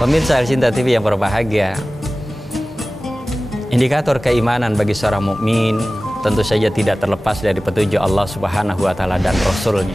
Pemirsa El Cinta TV yang berbahagia, indikator keimanan bagi seorang mukmin tentu saja tidak terlepas dari petunjuk Allah Subhanahu wa taala dan rasulnya.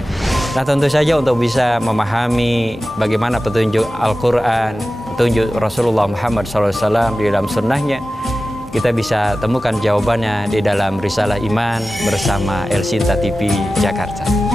Nah, tentu saja untuk bisa memahami bagaimana petunjuk Al-Qur'an, petunjuk Rasulullah Muhammad SAW di dalam sunnahnya, kita bisa temukan jawabannya di dalam Risalah Iman bersama El Sinta TV Jakarta.